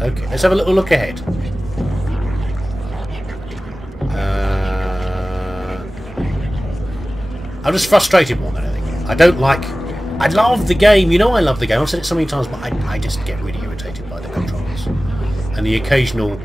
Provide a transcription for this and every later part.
Okay, let's have a little look ahead. Uh, I'm just frustrated more than anything. I don't like... I love the game. You know I love the game. I've said it so many times, but I, I just get really irritated by the controls. And the occasional...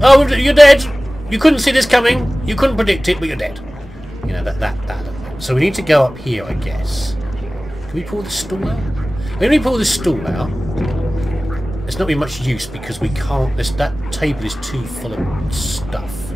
Oh, you're dead! You couldn't see this coming. You couldn't predict it, but you're dead. You know, that, that, that. So we need to go up here, I guess. Can we pull the stool out? When we pull the stool out, it's not be much use because we can't... This, that table is too full of stuff.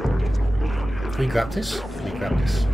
Can we grab this? Can we grab this?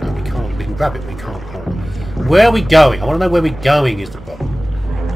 No, we can't. We can grab it, we can't hold. Where are we going? I want to know where we're going is the problem.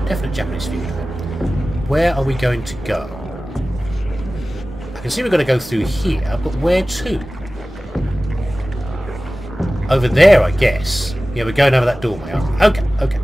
Definite Japanese food. Where are we going to go? I can see we're going to go through here, but where to? Over there, I guess. Yeah, we're going over that doorway. Okay, okay.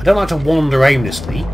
I don't like to wander aimlessly.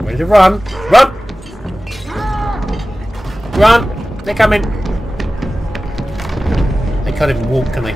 Ready to run. Run! Run! They're coming! They can't even walk, can they?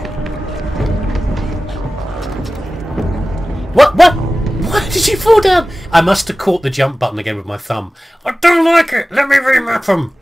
What? What? Why did you fall down? I must have caught the jump button again with my thumb. I don't like it! Let me remap them!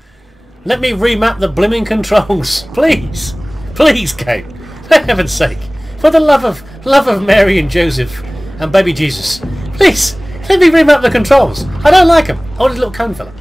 Let me remap the blimming controls! Please! Please, Kate! For heaven's sake! For the love of love of Mary and Joseph and baby Jesus! Please! Let me remap the controls! I don't like them! I want a little cone fella.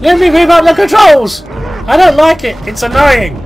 Let me remap the controls! I don't like it! It's annoying!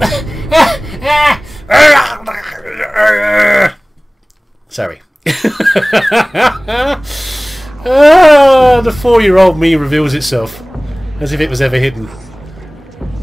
Sorry. ah, the four-year-old me reveals itself, as if it was ever hidden.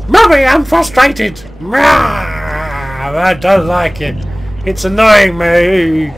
Mummy, I'm frustrated! I don't like it. It's annoying me.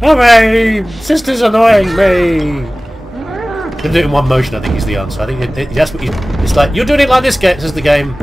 Mummy, sister's annoying me. To do it in one motion, I think, is the answer. I think it, it, that's what you. It's like you're doing it like this, says the game.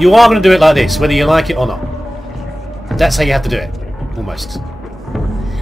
You are going to do it like this, whether you like it or not. That's how you have to do it, almost.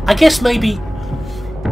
I guess maybe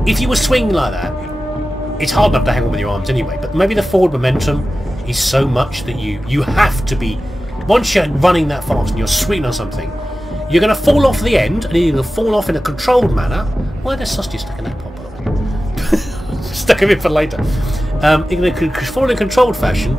if you were swinging like that, it's hard enough to hang on with your arms anyway. But maybe the forward momentum is so much that you you have to be. Once you're running that fast and you're swinging on something, you're going to fall off the end, and to fall off in a controlled manner. Why are there sausages stuck in that pot? stuck them in for later. Um, you're going to fall in a controlled fashion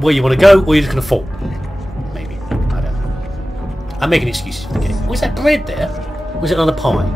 where you want to go, or you're just going to fall. Maybe. I don't know. I'm making excuses for the game. Was that bread there? Was it another pie?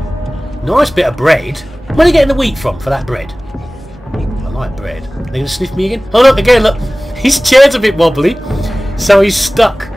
Nice bit of bread. Where are you getting the wheat from for that bread? I like bread. Are they going to sniff me again? Oh look, again, look. His chair's a bit wobbly. So he's stuck.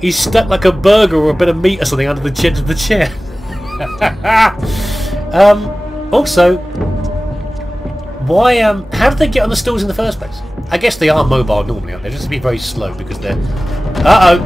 He's stuck like a burger or a bit of meat or something under the chin of the chair. um, also, why, um, how did they get on the stools in the first place? I guess they are mobile normally, aren't they? Just to be very slow because they're... Uh-oh.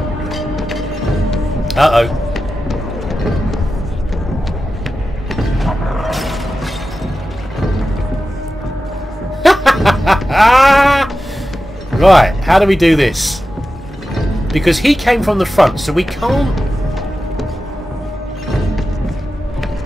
Uh-oh. right, how do we do this? Because he came from the front, so we can't...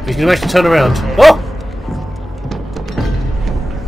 He's going to actually turn around. Oh!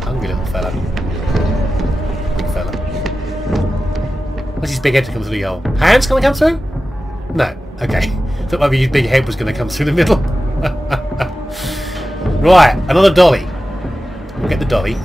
Hungry little fella. Big fella. What's his big head to come through the hole? Hands going to come through? No. Okay. Thought maybe his big head was going to come through the middle. right, another dolly. We'll get the dolly.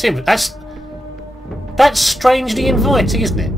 That's him. That's that's strangely inviting, isn't it?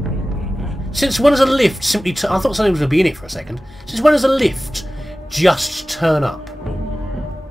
Since when does a lift simply... I thought something was going to be in it for a second. Since when does a lift just turn up?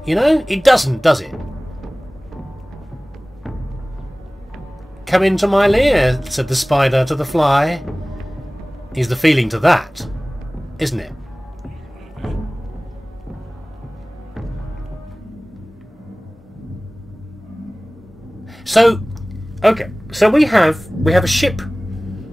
You know? It doesn't, does it? Come into my lair, said the spider to the fly. Is the feeling to that, isn't it? So, okay, so we have we have a ship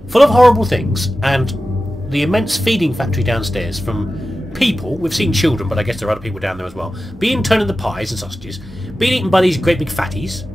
full of horrible things and the immense feeding factory downstairs from people. We've seen children, but I guess there are other people down there as well. Being turned into pies and sausages, being eaten by these great big fatties.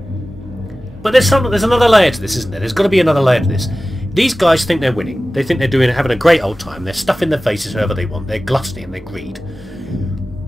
But there's some there's another layer to this, isn't there? There's got to be another layer to this. These guys think they're winning. They think they're doing having a great old time. They're stuffing their faces whoever they want. They're gluttony and they're greed.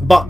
But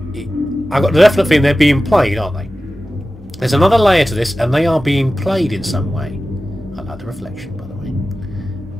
I've got the definite feeling they're being played, aren't they? There's another layer to this, and they are being played in some way. I like the reflection, by the way.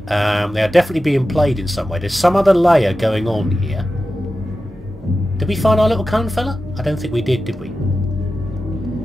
Um, they are definitely being played in some way. There's some other layer going on here. Did we find our little cone fella? I don't think we did, did we?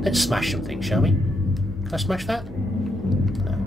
Let's smash something, shall we? Can I smash that? No.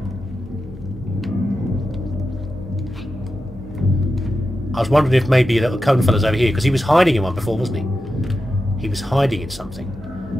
I was wondering if maybe little cone fella's over here, because he was hiding in one before, wasn't he? He was hiding in something.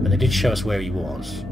But they did show us where he was.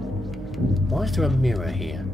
Why is there a mirror here?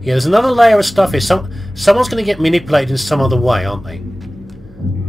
Yeah, there's another layer of stuff here. Some, someone's going to get manipulated in some other way, aren't they?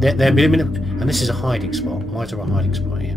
They're, they're and this is a hiding spot. Why is there a hiding spot here?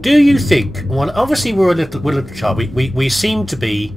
Do you think... Well, obviously we're a little, we're a little child. We, we, we seem to be...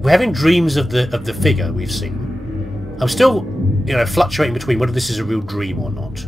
We're having dreams of the of the figure we've seen. I'm still, you know, fluctuating between whether this is a real dream or not.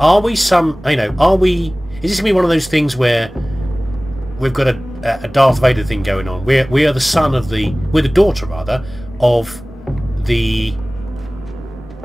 Are we some... You know, are we... Is this going to be one of those things where we've got a, a Darth Vader thing going on. We're we are the son of the we're the daughter rather of the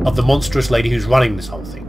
of the monstrous lady who's running this whole thing.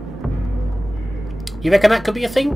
You reckon that could be a thing?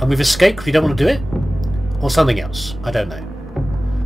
And we've escaped we don't want to do it? Or something else? I don't know.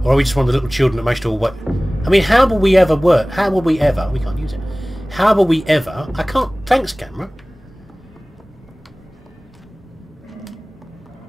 Or are we just one of the little children that managed to all work? I mean, how will we ever work? How will we ever... We can't use it. How will we ever... I can't... Thanks, camera.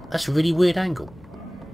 That's a really weird angle.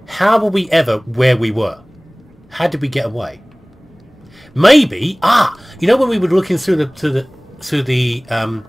How were we ever where we were? How did we get away? Maybe ah, you know when we were looking through the to the through the um,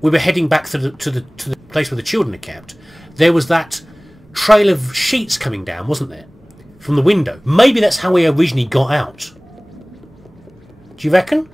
we were heading back to the to the to the place where the children are kept. There was that trail of sheets coming down, wasn't there, from the window? Maybe that's how we originally got out. Do you reckon?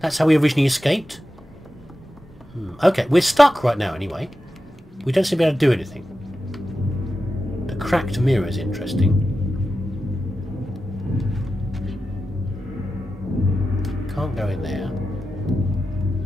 That's how we originally escaped? Hmm. Okay, we're stuck right now anyway. We don't seem to be able to do anything. The cracked mirror is interesting. Can't go in there.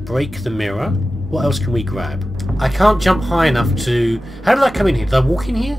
Break the mirror. What else can we grab? I can't jump high enough to... How did I come in here? Did I walk in here?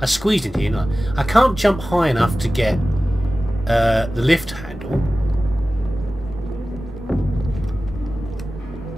I squeezed into here, I? I can't jump high enough to get uh, the lift handle.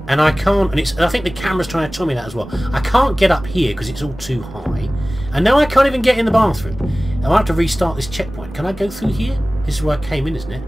and I can't, and it's, and I think the camera's trying to tell me that as well. I can't get up here because it's all too high, and now I can't even get in the bathroom. I have to restart this checkpoint. Can I go through here? This is where I came in, isn't it?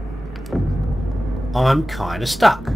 I'm kind of stuck.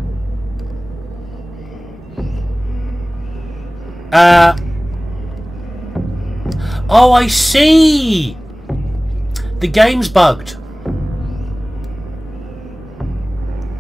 Uh. Oh, I see! The game's bugged.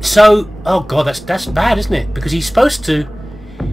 So, oh god, that's that's bad, isn't it? Because he's supposed to,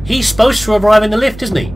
he's supposed to arrive in the lift, isn't he?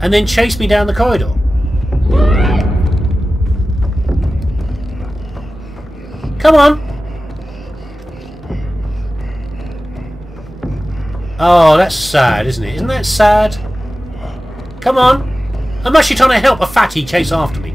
And then chase me down the corridor. Come on. Oh, that's sad, isn't it? Isn't that sad? Come on. I'm actually trying to help a fatty chase after me.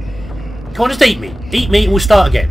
Come on, just eat me. Eat me and we'll start again.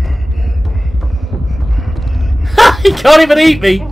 he can't even eat me!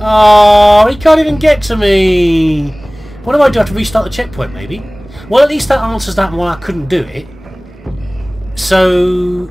Oh, he can't even get to me! What do I do? I have to restart the checkpoint, maybe? Well, at least that answers that why I couldn't do it. So...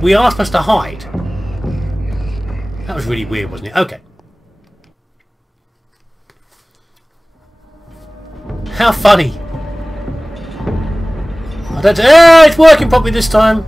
We are supposed to hide. That was really weird, wasn't it? Okay. How funny! I don't... Eh, it's working properly this time!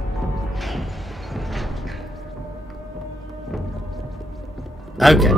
Okay.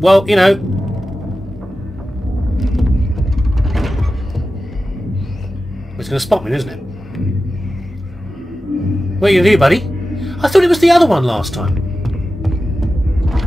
Well, you know... It's going to spot me, isn't it? What are you going to do, buddy? I thought it was the other one last time.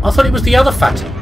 I thought it was the other fatty.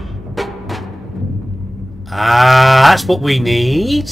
Ah, that's what we need.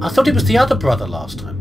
I thought it was the other brother last time.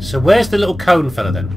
So where's the little cone fella then?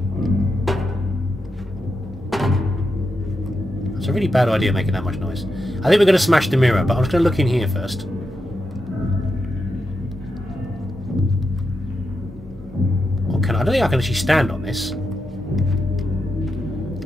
It's a really bad idea making that much noise. I think we're going to smash the mirror, but I'm just going to look in here first. What can I? I don't think I can actually stand on this.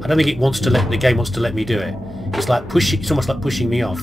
I don't think it wants to let the game wants to let me do it. It's like pushing. It's almost like pushing me off.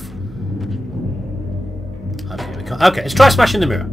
Okay, we can't. Okay, let's try smashing the mirror.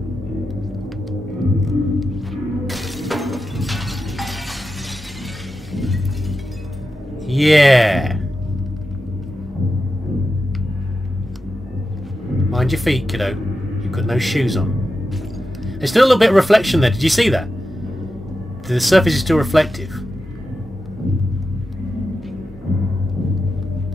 Yeah. Mind your feet, kiddo. You've got no shoes on. There's still a little bit of reflection there. Did you see that? The surface is still reflective.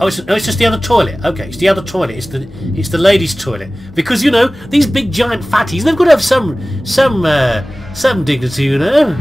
Oh, it's, no, it's just the other toilet. Okay, it's the other toilet. It's the it's the ladies' toilet because you know these big giant fatties. They've got to have some some uh, some dignity, you know.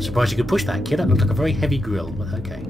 Surprised you could push that, kid. That looked like a very heavy grill, but okay.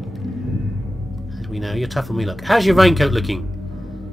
As we know, you're tougher than we look. How's your raincoat looking?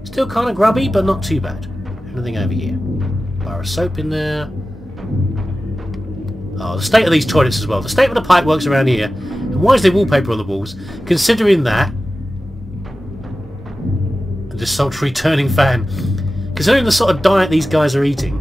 Still kind of grubby, but not too bad. Anything over here? Bar of soap in there. Oh, the state of these toilets as well. The state of the pipeworks around here. And why is there wallpaper on the walls? Considering that... This sultry turning fan. Considering the sort of diet these guys are eating.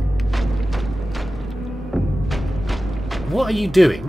What are you doing?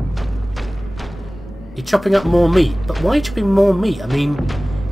You're chopping up more meat. But why are you chopping more meat? I mean,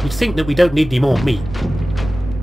you'd think that we don't need any more meat.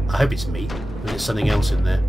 I hope it's meat. There's something else in there.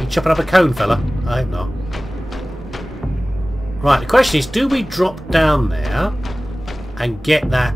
You chopping up a cone, fella? I hope not. Right, the question is, do we drop down there and get that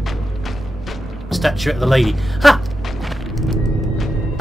statue of the lady? Ha!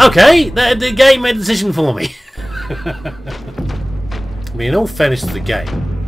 Okay, the, the game made a decision for me. I mean, in all fairness to the game,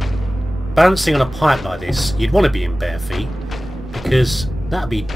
balancing on a pipe like this, you'd want to be in bare feet because that'd be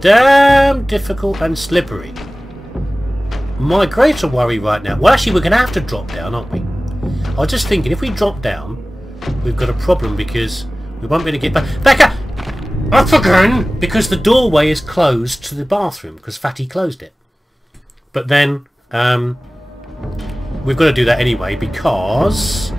damn difficult and slippery. My greater worry right now... Well, actually, we're going to have to drop down, aren't we? I was just thinking, if we drop down, we've got a problem because we won't be able to get back... Back up! Again! Because the doorway is closed to the bathroom, because Fatty closed it. But then, um, we've got to do that anyway, because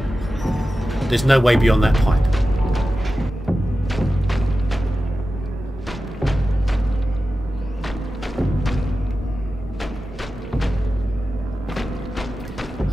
there's no way beyond that pipe.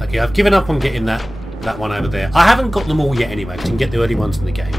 Okay, I've given up on getting that that one over there. I haven't got them all yet anyway, because you can get the early ones in the game.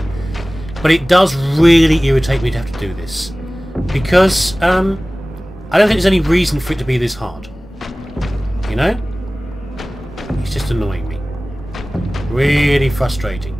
But it does really irritate me to have to do this. Because, um, I don't think there's any reason for it to be this hard. You know? It's just annoying me. Really frustrating.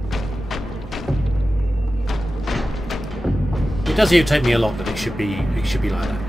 It does irritate me a lot that it should be it should be like that.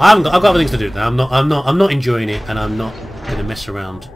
I haven't got I've got other things to do now. I'm not I'm not I'm not enjoying it and I'm not gonna mess around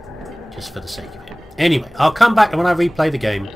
just for the sake of it. Anyway, I'll come back and when I replay the game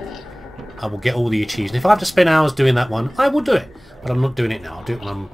I will get all the achievements. If I have to spend hours doing that one, I will do it. But I'm not doing it now. I'll do it when I'm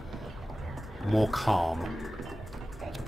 more calm.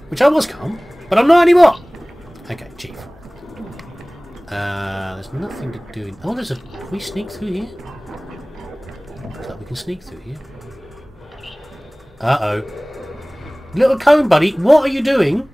Which I was calm, but I'm not anymore. Okay, Chief. Uh, there's nothing to do in... Oh, there's a... Can we sneak through here? Looks like we can sneak through here. Uh-oh. Little cone buddy, what are you doing?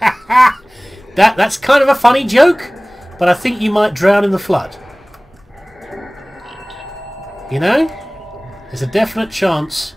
that That's kind of a funny joke, but I think you might drown in the flood. You know? There's a definite chance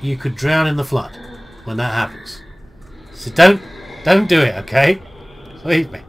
you could drown in the flood when that happens. So don't don't do it, okay? Leave me.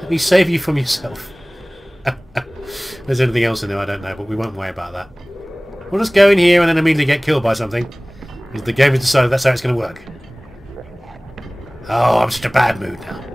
Let me save you from yourself. There's anything else in there I don't know, but we won't worry about that. We'll just go in here and then immediately get killed by something. Because the game has decided that's how it's going to work. Oh, I'm such a bad mood now.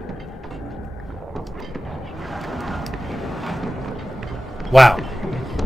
Wow.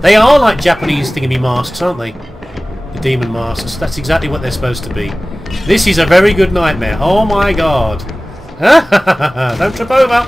They are like Japanese thingamy masks, aren't they? The demon masks. That's exactly what they're supposed to be. This is a very good nightmare. Oh my god. Don't trip over.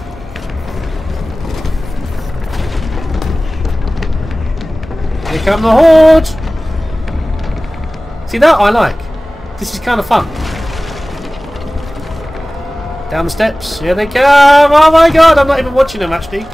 Here come the horde. See that I like. This is kind of fun. Down the steps. Here they come. Oh my god, I'm not even watching them actually.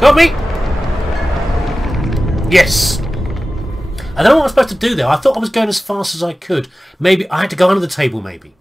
Got me! Yes! I don't know what I was supposed to do there. I thought I was going as fast as I could. Maybe I had to go under the table, maybe.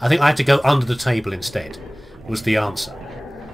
I think I had to go under the table instead, was the answer.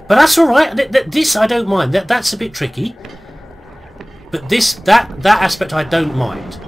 But that's alright. This I don't mind. That That's a bit tricky. But this, that, that aspect I don't mind.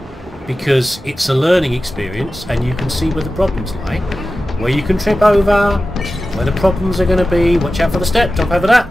because it's a learning experience and you can see where the problems lie, where you can trip over, where the problems are going to be. Watch out for the step, jump over that.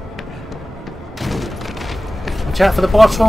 Watch out for the bottle.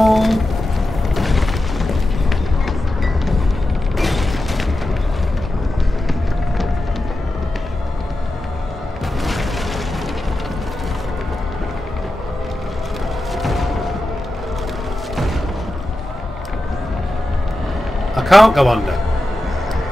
I can't go under.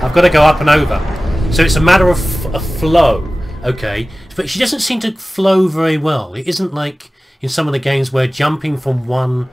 I've got to go up and over. So it's a matter of a flow, okay? But she doesn't seem to flow very well. It isn't like in some of the games where jumping from one...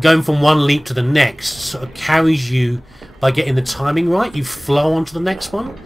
Going from one leap to the next sort of carries you by getting the timing right. You flow onto the next one.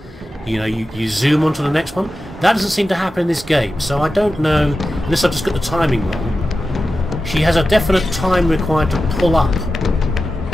You know, you, you zoom onto the next one. That doesn't seem to happen in this game. So I don't know, unless I've just got the timing wrong. She has a definite time required to pull up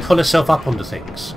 pull herself up onto things.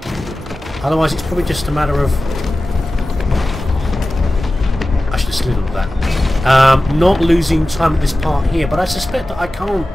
Otherwise it's probably just a matter of... Should have slid onto that. Um, not losing time at this part here, but I suspect that I can't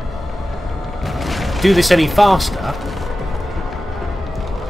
do this any faster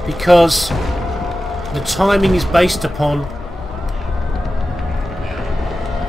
because the timing is based upon...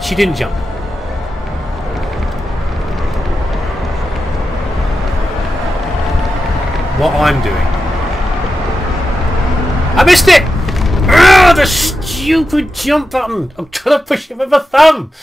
She didn't jump. What I'm doing. I missed it! Ah, the stupid jump button! I'm trying to push it with my thumb!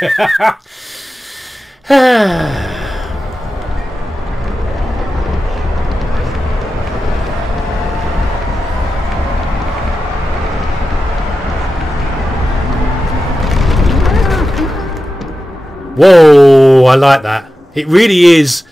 Whoa, I like that. It really is,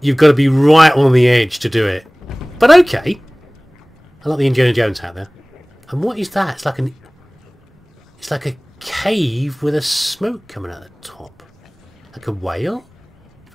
you've got to be right on the edge to do it. But okay. I like the Indiana Jones hat there. And what is that? It's like an... It's like a cave with a smoke coming out the top. Like a whale?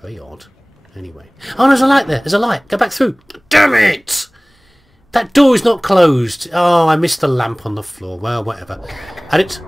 Very odd. Anyway. Oh, there's a light there. There's a light. Go back through. Damn it! That door is not closed. Oh, I missed the lamp on the floor. Well, whatever. And it...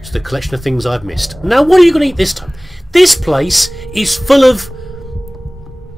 It's the collection of things I've missed. Now, what are you going to eat this time? This place is full of...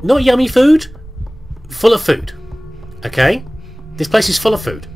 Not yummy food. Full of food. Okay? This place is full of food.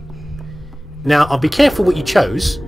Now, I'll be careful what you chose.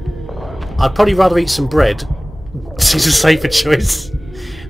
I'd probably rather eat some bread. Is a safer choice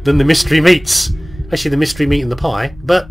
than the mystery meats. Actually, the mystery meat and the pie. But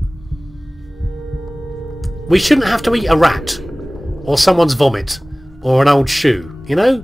we shouldn't have to eat a rat or someone's vomit or an old shoe, you know?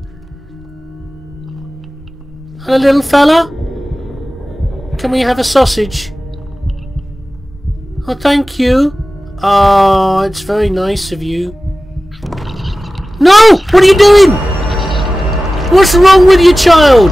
Hello, little fella. Can we have a sausage? Oh, thank you. Oh, it's very nice of you. No! What are you doing? What's wrong with you, child?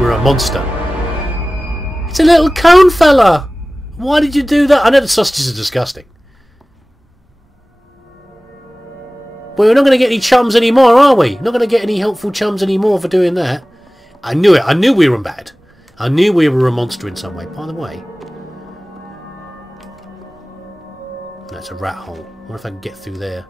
We're a monster. It's a little cone fella. Why did you do that? I know the sausages are disgusting. But we're not going to get any chums anymore, are we? Not going to get any helpful chums anymore for doing that. I knew it. I knew we were bad. I knew we were a monster in some way. By the way, that's a rat hole. I wonder if I can get through there.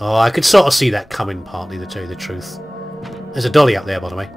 Oh, I could sort of see that coming partly, to tell you the truth. There's a dolly up there, by the way.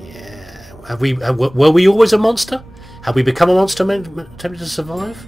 Yeah. Have we? Uh, Have, were we always a monster? Have we become a monster attempting to survive?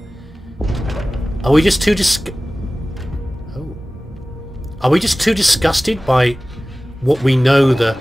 Are we just too dis... Oh. Are we just too disgusted by what we know the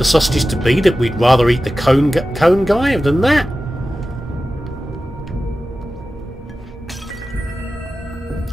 the sausages to be that we'd rather eat the cone, cone guy than that.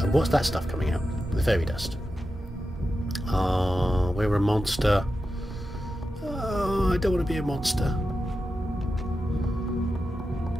And what's that stuff coming out? The fairy dust. Ah, uh, we're a monster. Oh, I don't want to be a monster.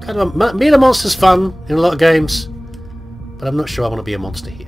Kind of a, being a monster's fun in a lot of games, but I'm not sure I want to be a monster here.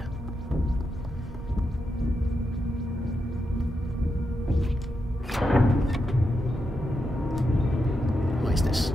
What is this?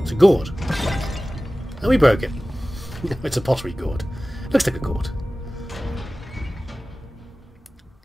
It's a gourd. And we broke it. it's a pottery gourd. Looks like a gourd.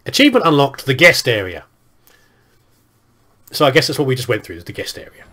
Achievement unlocked, the guest area. So I guess that's what we just went through, the guest area.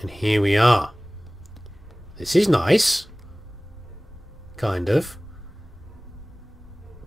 And here we are. This is nice. Kind of.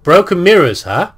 Broken mirrors, huh?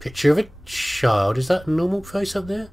Picture of a child. Is that a normal face up there?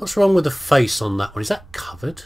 What's wrong with the face on that one? Is that covered?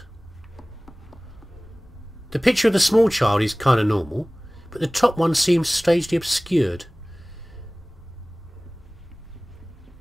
The picture of the small child is kind of normal, but the top one seems strangely obscured.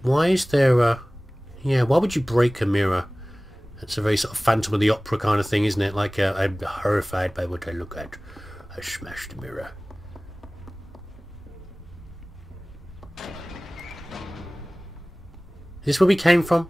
Why is there a... Yeah, why would you break a mirror? It's a very sort of Phantom of the Opera kind of thing, isn't it? Like, uh, I'm horrified by what I look at. I smashed the mirror. Is this where we came from?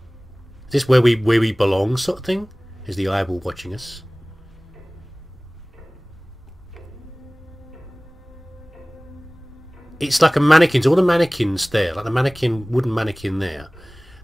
Is this where we where we belong sort of thing? Is the eyeball watching us? It's like a mannequin. So all the mannequins there, like the mannequin, wooden mannequin there,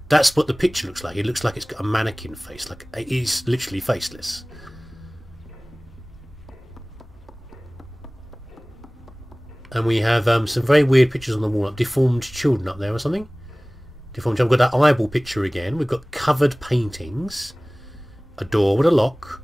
that's what the picture looks like. It looks like it's got a mannequin face. Like it is literally faceless. And we have um, some very weird pictures on the wall, like deformed children up there or something. Deformed children. We've got that eyeball picture again. We've got covered paintings. A door with a lock.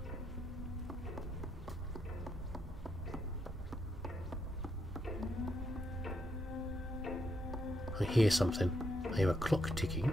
I hear something. I hear a clock ticking.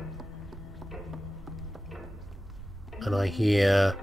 And I hear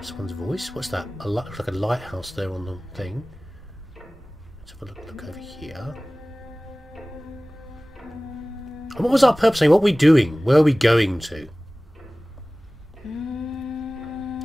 someone's voice. What's that? A looks like a lighthouse there on the thing. Let's have a look, look over here. And what was our purpose? What are we doing? Where are we going to?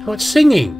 Oh, it's singing.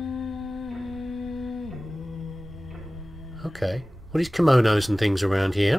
Okay. What is kimonos and things around here?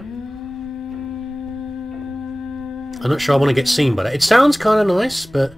I'm not sure I want to get seen by that. It sounds kind of nice, but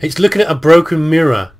it's looking at a broken mirror.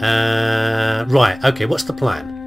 Uh, right, okay, what's the plan?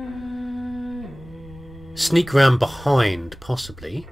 Sneak around behind, possibly.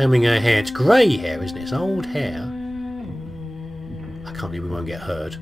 Combing her hair. It's grey hair, isn't it? It's old hair. I can't believe we won't get heard.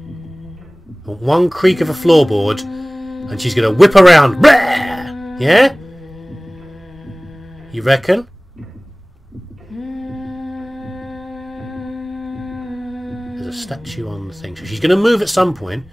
One creak of a floorboard, and she's going to whip around. Blah! Yeah? You reckon? There's a statue on the thing. So she's going to move at some point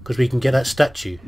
because we can get that statue.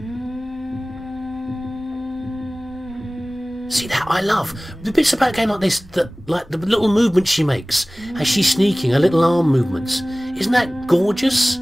See that I love the bits about a game like this that like the little movements she makes as she's sneaking, her little arm movements. Isn't that gorgeous?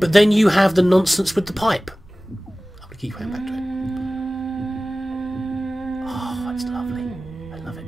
But then you have the nonsense with the pipe. I'm gonna keep going back to it. Oh, it's lovely. I love it.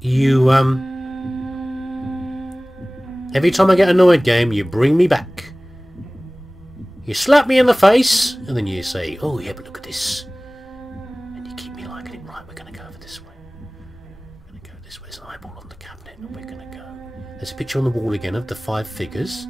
You um Every time I get annoyed, game, you bring me back. You slap me in the face, and then you say, oh yeah, but look at this. And you keep me liking it. Right, we're going to go over this way. We're going to go this way. There's an eyeball on the cabinet, and we're going to go. There's a picture on the wall again of the five figures,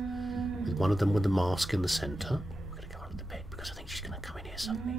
with one of them with the mask in the centre. We're going to go under the bed, because I think she's going to come in here suddenly.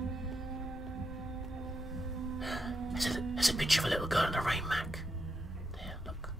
There's a, there's a picture of a little girl in a rain mac. There, look.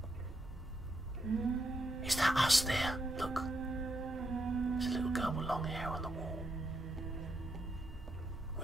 Is that us there? Look.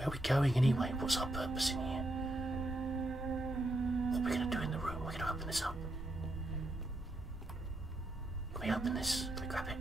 Where are we going anyway? What's our purpose in here? What are we going to do in the room? We're going to open this up. Can we open this? Can we grab it?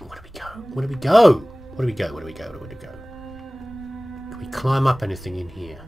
Where do we go? Where do we go? Where do we go? Where do we go? Where do we go? Can we climb up anything in here?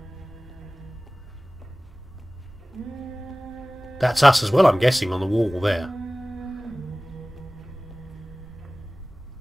That's us as well, I'm guessing, on the wall there.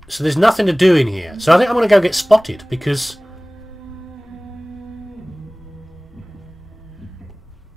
So there's nothing to do in here. So I think I'm going to go get spotted because...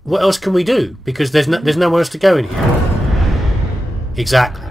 What else can we do? Because there's no, there's nowhere else to go in here. Exactly.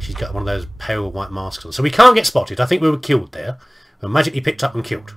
She's got one of those pale white masks on. So we can't get spotted. I think we were killed there. We were magically picked up and killed.